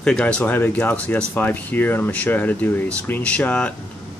Okay guys, so I have a Galaxy S5 here and I'm going to show you how to do a screenshot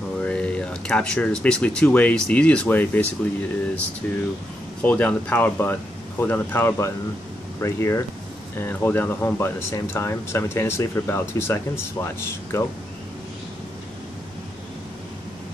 or a uh, capture. There's basically two ways. The easiest way basically is to hold down the power button, hold down the power button right here and hold down the home button at the same time simultaneously for about two seconds. Watch, go.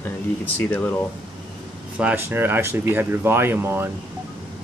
And you can see the little flash there. Actually, if you have your volume on,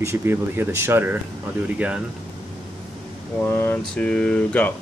you should be able to hear the shutter. I'll do it again. One, two, go.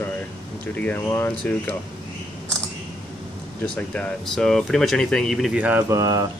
Sorry. Do it again. One, two, go. Just like that. So pretty much anything, even if you have, uh,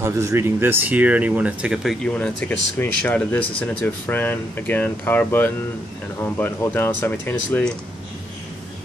I'm just reading this here, and you want to take a pic, you want to take a screenshot of this and send it to a friend. Again, power button and home button hold down simultaneously,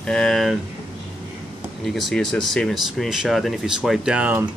and you can see it says saving screenshot. Then if you swipe down,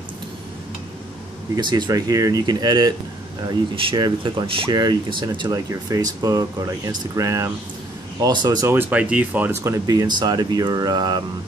you can see it's right here, and you can edit uh, you can share if you click on share you can send it to like your Facebook or like Instagram. Also it's always by default it's going to be inside of your um,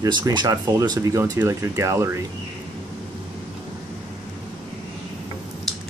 your screenshot folder so if you go into like your gallery.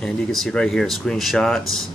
And you can see right here screenshots.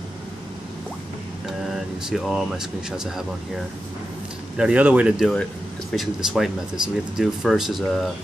And you can see all my screenshots I have on here. Now the other way to do it is basically the swipe method. So we have to do first is a uh,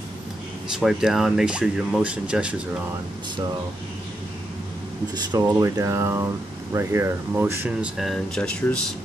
swipe down make sure your motion gestures are on. So you just scroll all the way down right here. Motions and gestures.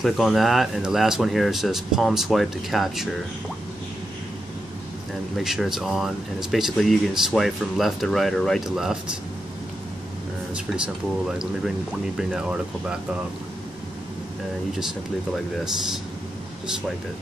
Click on that and the last one here says palm swipe to capture. And make sure it's on. And it's basically you can swipe from left to right or right to left. And it's pretty simple. Like let me bring let me bring that article back up. And you just simply go like this. Just swipe it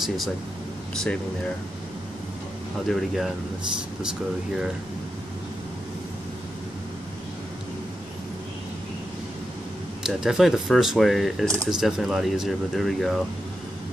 see it's like saving there. I'll do it again. Let's let's go here. Yeah, definitely the first way is, is definitely a lot easier, but there we go.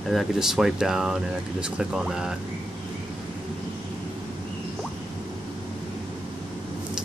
And I could just swipe down and I could just click on that.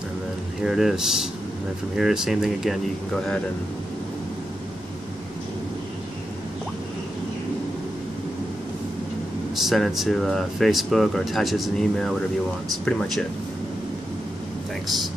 And then here it is. And then from here, same thing again, you can go ahead and send it to uh, Facebook or attach it as an email, whatever you want. It's pretty much it. Thanks.